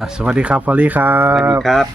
อะสวัสดีครับพอลลี่ครัสวัสดีบครับ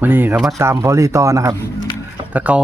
วันนี้ครับมาตามพอลลี่ต่อนะครับถ้าเขา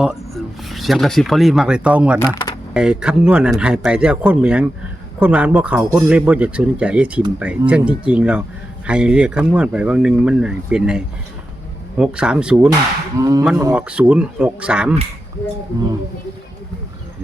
เสียงกระซิบพอลลี่มากเลยต้องวดนะไอ้คำนวณนั้นใหายไปแต่คนเหมียงคนวานบ่เขาคนเลยบ่อยากสนใจให้ทิมไปซึ่งที่จริงเราให้เรียกคำนวณไปบางหนึงมันน่ะเป็นใน630มันออก063อืม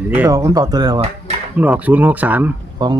เรียกเดี๋ยวมันบอกตัวเดียววะมันออก063ของ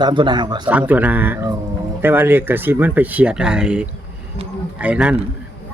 ตามตัวหนาวะสามตัวหน้าโอ้แต่ว่าเลขกระซิบมันไปเฉียดไอ้ไอ้นั่น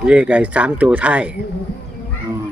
เลขไอ้สามตัวท้ายอืม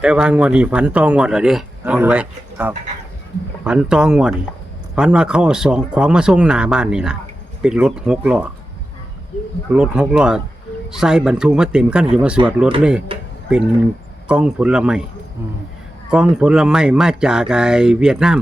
แต่ว่างวดนี้ฝันตองวดเหรอเด้เอาไว้ครับฝันตองวดนี่ฝันว่าเขาเอาสองของมาส่งหน้าบ้านนี่ล่ะ เป็นรถหกล้อรถหกล้อใส่บรรทุกมาเต็มขั้นจะมาสวดรถเลย เป็นกล้องผลไม้อืม กล้องผลไม้มาจากไอเวียดนาม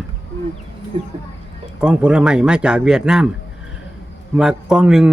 กล้องผลไม้มาจากเวียดนามมากล้องหนึ่ง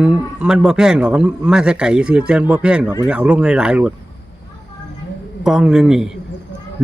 มันบ่แพงหรอกมันมาสไก่ซื้อเจนบ่แพงหรอกมันเอาลงหลายๆรถกล้องหนึ่งนี่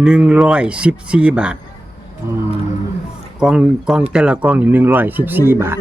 หนึ่งร้อยสิบสี่บาทอืมกล้องกล้องแต่ละกล้องนี่หนึ่งร้อยสิบสี่บาท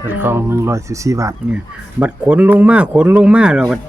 เป็นกล่องหนึ่งร้อยสิบสี่บาทเนี่ยบัดขนลงมาขนลงมาแล้วบัด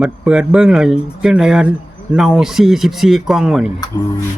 บัดเปิดเบิ้งแล้วจังไดอัน เนาสี่สิบสี่กล้องวะนี่อืม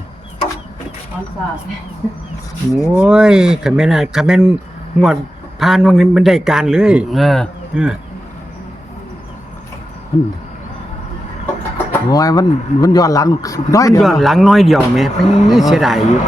โอ้ยคันแม่นอะคันแม่นงวดผ่านวันนี้มันได้การเลย เออเออมันโอ้ยมันมันย้อนหลังน้อยมันเดียวย้อนหลังน้อยเดียวแม่ไม่เสียดายอยู่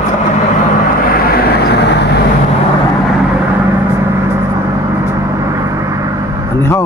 อันนี้เขา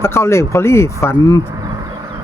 ถ้าเข้าเลขพอลลี่ฝัน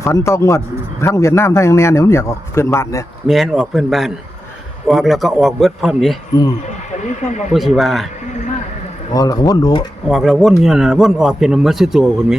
ฝันต้องงวดทั้งเวียดนามทั้งอย่างแนนเนี่ยมันอยากออกเพื่อนบ้านเนี่ยแม่นออกเพื่อนบ้าน ออกแล้วก็ออกเบิดพร้อมนี่อืมผู้สิว่าอ๋อแล้วก็วนดูออกแล้ววนอยู่นั่นน่ะวนออกเป็นเหมือนสิตัวคุณมี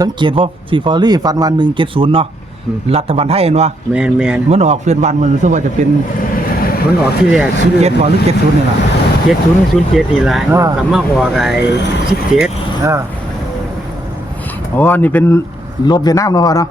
สังเกตว่าฟีฟอรี่ฟันวันหนึ่งเจ็ดศูนย์เนาะอืมรัฐบาลไทยเห็นวะแม่นแม่นมันออกเพื่อนบ้านมันรู้สึกว่าจะเป็นมันออกที่แรกศูนย์เจ็ดบอหรือเจ็ดศูนย์นี่แหละเจ็ดศูนย์ศูนย์เจ็ดนี่ล่ะอ่ากลับมาออกไอ้สิบเจ็ดอ่าโอ้อันนี้เป็นรถเวียดนามเนาะพ่อเนาะ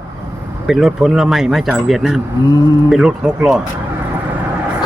เป็นรถผลไม้มาจากเวียดนาม อืมเป็นรถหกล้อ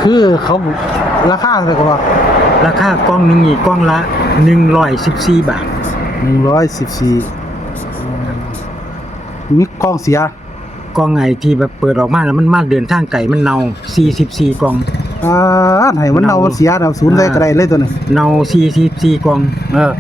คือเขาราคาเท่าไหร่ก็ว่าราคากล้องหนึ่งนี่กล้องละหนึ่งร้อยสิบสี่บาท หนึ่งร้อยสิบสี่มีกล้องเสียกล้องไงที่แบบเปิดออกมาแล้วมันมาเดินทางไก่มันเนาสี่สิบสี่กล้อง อ่าให้มันเอามันเสียเอาศูนย์ได้ก็ได้เลยตัวนี้เนาสี่สิบสี่กล้อง เออ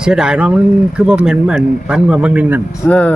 เสียดายเนาะมันคือว่าแมันมันปันว่าบางหนึงนั่นเออ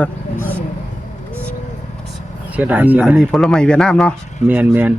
เสียดายอันเสียอัดานยนี้ผลไม้เวียดนามเนาะแมนแมน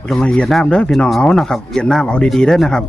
ผลไม้เวียดนามเด้อพี่น้องเอานะครับเวียดนามเอาดีๆเด้อนะครับ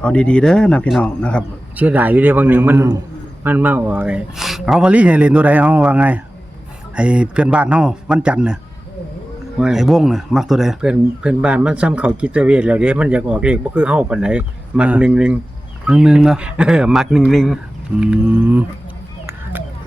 เอาดีๆเด้อนะพี่น้องนะครับ เสียดายอยู่เดีบางหนึงมัน อืม มันมาออกไงเอาพอลี่ให้เล่นตัวใดเอาว่าไงให้เพื่อนบ้านเฮาวันจันทร์เนี่ยเว้ยไอ้วงเนี่ยมักตัวใด เพื่อนเพื่อนบ้านมันซ้ำเขาจิตเวชแล้วเด้มันอยากออกเลขบ่คือเฮาปานไหนมักอ่า หนึ่งหนึ่งหนึ่งหนึ่งเนาะ เออมักหนึ่งหนึ่ง อืม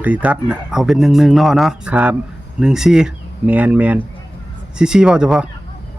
ตีตัดเนี่ยเอาเป็นหนึ่งหนึ่งเนาะเนาะครับหนึ่งสี่แมนแมนสี่สี่เปล่าจะพอ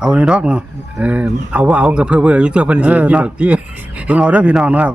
เอาในดอกเนาะ เออเอาว่าเอากับเพื่อเพื่ออยู่ตัวเพิ่นสิเออที่เนาะ ดอกที่เพิ่งเอาเด้อพี่น้องนะครับ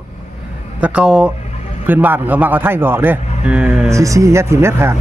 แต่เก่าเพื่อนบ้านก็มักเอาไทยดอกเด้เออสี่สี่อยาถิ่มเน็ดขาด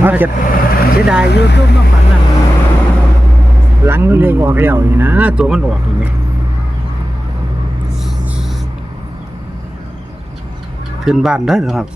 เอาเจ็ดเสียดายอยู่ตัวมาฝันนั่นหลังเลขออกแล้วนี่นะตัวมันออกนี่แหมเพื่อนบ้านเด้อนะครับ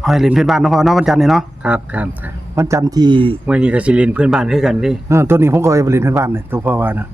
เอาให้เล่นเพื่อนบ้านเนาะพอเนาะวันจันทร์นี่เนาะครับครับครับวันจันทร์ที่วันนี้ก็สิเล่นเพื่อนบ้านคือกันนี่เออตัวนี้ผมก็ไปเล่นเพื่อนบ้านเนี่ยตัวพ่อว่านะ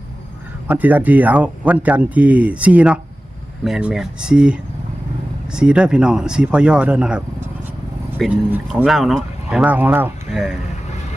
วันที่จันทร์ที่เอาวันจันทร์ที่สี่เนาะแมนแมนสี่สี่เด้อพี่น้องสี่พ่อย่อเด้อนะครับ เป็นของเล่าเนาะของเราของเราเออ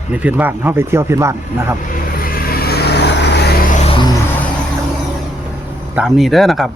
ในเพื่อนบ้านเขาไปเที่ยวเพื่อนบ้านนะครับอืมตามนี้เด้อนะครับ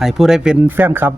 ให้ผู้ได้เป็นแฟนครับ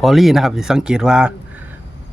พอลลี่นะครับสิสังเกตว่า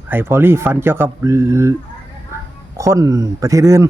ให้พอลลี่ฟันเกี่ยวกับคนประเทศอื่น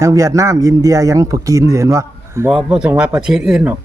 ยังเวียดนามอินเดียยังปกีนเห็นว่าบ่บ่ต้องว่าประเทศอื่นหรอก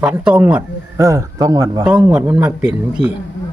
ฝันต้องวด เออต้องวัดว่าต้องวดมันมักเป็นจังซี่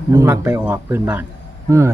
อืมมันมักไปออกเพื่อนบ้านเออ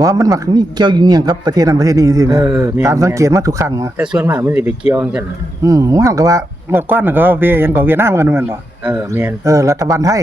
ว่ามันมักมีเกี่ยวยิงเงียงกับประเทศนั้นประเทศนี้สิเออเออแม่นตามสังเกตมาทุกครั้งนะแต่ส่วนมากมันสิไปเกี่ยวจังซั่นน่ะอืมว่าก็ว่าเมื่อก่อนน่ะก็ว่าเวียยังก็เวียดนามกันแม่นบ่เออแม่นเออรัฐบาลไทย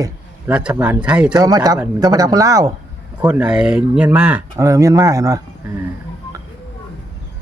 รัฐบาลไทยจะมาจับอันจะมาจับคนลาวคนไอ้เมียนมาเออเมียนมาเห็นบ่อ่า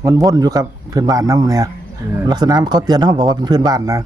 มันวนอยู่กับเพื่อนบ้านนํเนี่ยเออลักษณะเขาเตือนเขาบอกว่าเป็นเพื่อนบ้านนะ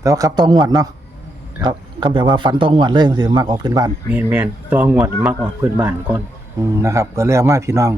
แต่ว่ากับต้องงวดเนาะครับกับแบบว่าฝันต้องงวดเลยจังซี่มักออกเพื่อนบ้านแม่นแม่นตัวงวดนี่มักออกเพื่อนบ้านก่อนอืมนะครับก็เลยเอามาพี่น้อง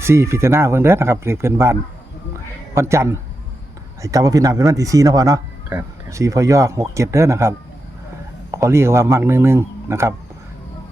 FC พิจารณาเบิ่งเด้อนะครับเรียกเพื่อนบ้านวันจันทร์ให้จำว่าพี่นาเป็นวันที่4นะพอเนาะครับครับ4พอย่อ6 7เด้อนะครับ ขอเรียกว่ามักหนึ่งๆนะครับ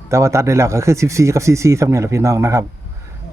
แต่ว่าตัดได้แล้วก็คือ14กับ44สำเนียงละพี่น้องนะครับ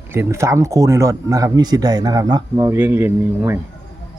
เหรียญ3คู่ในรถนะครับ มีสิทธิ์ได้นะครับเนาะเมาเลี้ยงเรียนนี่ห่วย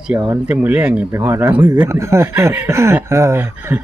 เสียวมันแต่มือแรงนี่ไปฮอดร้อยมือกันเออ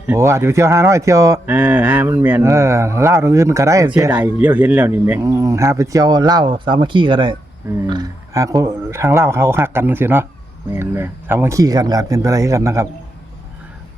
โอ้อาจจะไปเที่ยว500เที่ยวเออหามันแม่นเออเล่าวตรงอื่นก็ได้เสียดายเดี๋ยวเห็นแล้วนี่แหม่อืมหาไปเที่ยวเล่าวสามัคคีก็ได้อืมหาคนทางเล่าวเขาหักกันสิเนาะแม่นแม่นสามัคคีกันกันเป็นไปได้กันนะครับ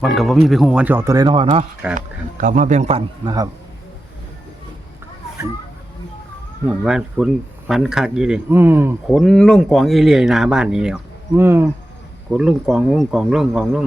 มันก็บ่มีไปหูวันสิออกตัวใดเนาะพ่อเนาะครับครับกลับมาแบ่งปันนะครับหมู่บ้านฝนฝันคักอยู่ดิอืมขนลงกองเอเลียหน้าบ้านนี่แล้วอืมขนลงกองลงกองลงกองลง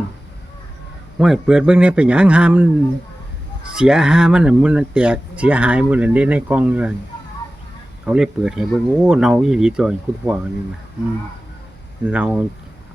ห้วยเปิดเบิ่งได้ไปหยังหามันเสียหามันน่ะมันแตกเสียหายหมันนั่นเด้ในกล่องอยู่นั่นเขาเลยเปิดให้เบิ่งโอ้เนาอีหลีตัวนี้คุณพ่อนี่มาอืมเนา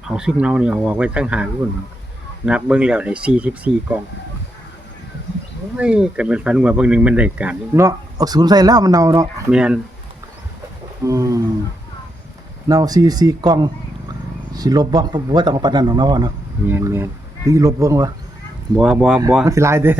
เอาซุปเนานี่เอาออกไว้ตั้งหากพุ่น นับเบิ่งแล้วได้44กล่องโอ้ยก็เป็นฝันว่าเบิ่งหนึงมันได้การเนาะเอาศูนย์ใส่แล้วมันเน่าเนาะแม่นอืมเน่าซีซีกล่องสิลบบ่บ่ว่าต้องเอาปานนั้นหรอกเนาะพ่อเนาะแม่นแม่นหรือลบเบิ่งวะบ่บ่บ่มันสิหลายเด้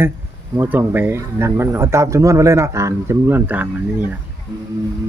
บ่ต้องไปนั่นมันหรอกเอาตามจำนวนไว้เลยเนาะตามจำนวนตามมันนี่ล่ะอืม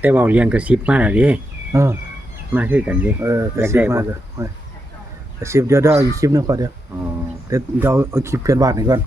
แต่เว้าเรียงกระซิบมาแล้วเด้เออ มาคือกันเด้เออกระอยากซิได้บบ่มาเด้อโอ้ยกระซิบเดี๋ยวเดี๋ยวเอาอีกคลิปหนึงพอเดี๋ยวอ๋อเดี๋ยวเดี๋ยวเอาคลิปเพื่อนบ้านนี่ก่อน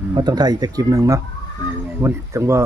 อืมเราต้องถ่ายอีกคลิปหนึงเนาะแม่นมันจังว่า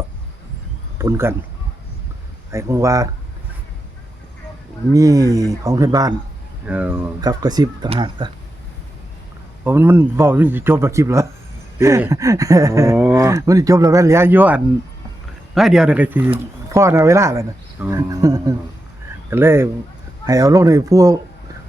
ปนกันไอ้คงว่า มีของเพื่อนบ้านๆเออกับกระซิบต่างหากซะเพราะมันมันเว้ามันสิจบแล้วคลิปเหรอเด้โอ้มันสิจบแล้วแม่นเหลืออยู่อันน้อยเดียวเนี่ยก็สิพ่อนะเวลาแล้วนะอ๋อ ก็เลย ให้เอาลงในผู้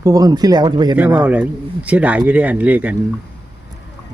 ผู้เบิ่งที่แล้วมันสิไปเห็นแต่นะเว้าแล้วเสียดายอยู่เด้อันเลขกัน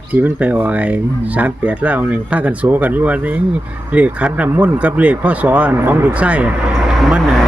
ที่มันไปออกไอ้38แล้วนึงพากันโซกันอยู่ว่านี่เลขขันน้ำมนต์กับเลขพ่อสอนของลูกไส้มันไอ้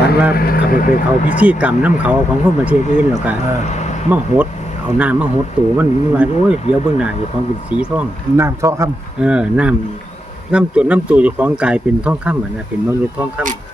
มันว่าเขาไปไปเขาพิธีกรรมน้ำเขาของคนประเทศอื่นแล้วก็เออมาหดเอาน้ำมาหดตัวมันมันว่าโอ้ยเดี๋ยวเบื้องหน้าเจ้าของเป็นสีทอง น้ำทองคำ เออน้ำน้ำตัวน้ำตัวเจ้าของกลายเป็นทองคำอะนะเป็นมนุษย์ทองคำ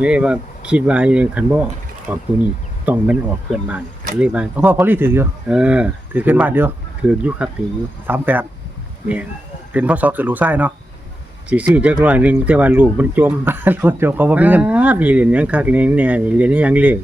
เลยว่าคิดว่าอย่างคันบ่ออกตัวนี้ต้องมันออกเพื่อนบ้านก็เลยว่าหลวงพ่อพอลี่ถืออยู่เออถือขึ้นบ้านเดียวถืออยู่ครับถืออยู่38แม่นเป็นพ่อสอเกิดลูกไส้เนาะสิซื้อจักร้อยหนึงแต่ว่าลูกมันจมลูกเดียวเขาบ่มีเงินอ้านี่เรียนหยังคักเรียนแน่นี่เรียนหยังเลข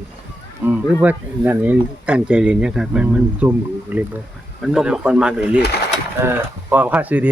อืมหรือว่านั่นนี่ตั้งใจเรียนหยังคักมันอืมมันจมอยู่ก็เลยบ่มันบ่บ่คนมักเลยเลขเออพอค่าซื้อดี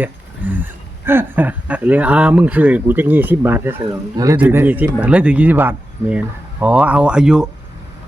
เลยอ่ามึงซื้อให้กูจัก20บาทซะเสิร์เลยถึงได้20บาทเลยถึง20บาทแม่นอ๋อเอาอายุ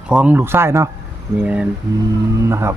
ของลูกไส้เนาะแม่นอืมนะครับ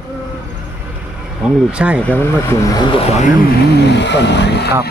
ของลูกชายก็มันมาเก่งของเจ้าของนำอืมต้นไม้ครับ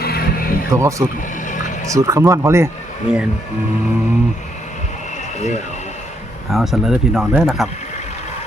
ตรงกับสูตรสูตรคำนวณพอลี่แม่นอืมเลยเอาเอาเสนอพี่น้องเด้อนะครับ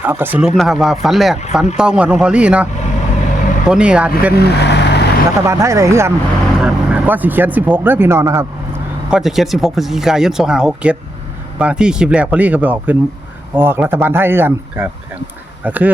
เอากระสรุปนะครับว่าฝันแรกฝันต้องวดของพอลี่เนาะตัวนี้อาจจะเป็น รัฐบาลไทยอะไรคือกันครับครับก็สิเขียน 16เด้อพี่น้องนะครับ ก็จะเขียน 16พฤศจิกายน2567บางที่คลิปแรกพอลี่ก็ไปออกเป็นออกรัฐบาลไทยคือกันครับครับก็คือ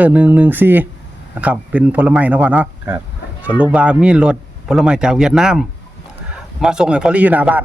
114นะครับ เป็นผลไม้เนาะพ่อเนาะครับสรุปว่ามีรถผลไม้จากเวียดนาม มาส่งให้พอลี่อยู่หน้าบ้าน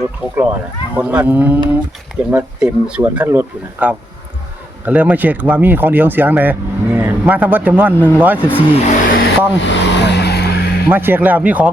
รถหกล้อน่ะคนมาอืมจนมาเต็มสวนคันรถอยู่นะครับก็เริ่มมาเช็คว่ามีของดีของเสียงใด แม่นมาทั้งหมดจำนวน 114กล่อง มาเช็คแล้วมีของ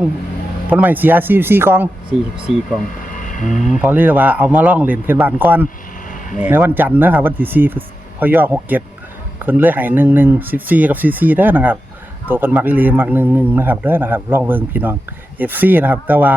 ผลไม้เสีย44กล่อง44กล่องอืมพอลี่ว่าเอามาล่องเล่นเพื่อนบ้านก่อน แม่ในวันจันทร์นะครับวันที่4พฤษพอยอ67คนเลยให้11 14กับ44เด้อนะครับ ตัวคนมักอีหลีมัก11นะครับเด้อนะครับลองเบิ่งพี่น้อง FC นะครับ แต่ว่า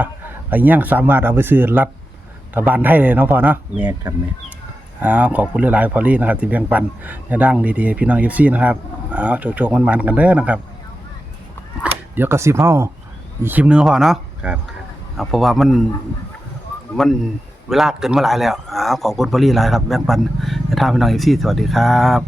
ก็ยังสามารถเอาไปซื้อรัฐบาลไทยได้เนาะพอเนาะ แม่นครับแม่อ้าวขอบคุณหลายๆพอลี่นะครับที่แบ่งปันแนวดังดีๆ พี่น้อง FC นะครับอ้าวโจกๆมันๆกันเด้อนะครับ เดี๋ยวกระซิบเฮาอีกคลิปหนึงพอเนาะครับครับอ่าเพราะว่ามันมันเวลาเกินมาหลายแล้วอ้าวขอบคุณพอลี่หลายครับแบ่งปันให้ทางพี่น้อง FC สวัสดีครับ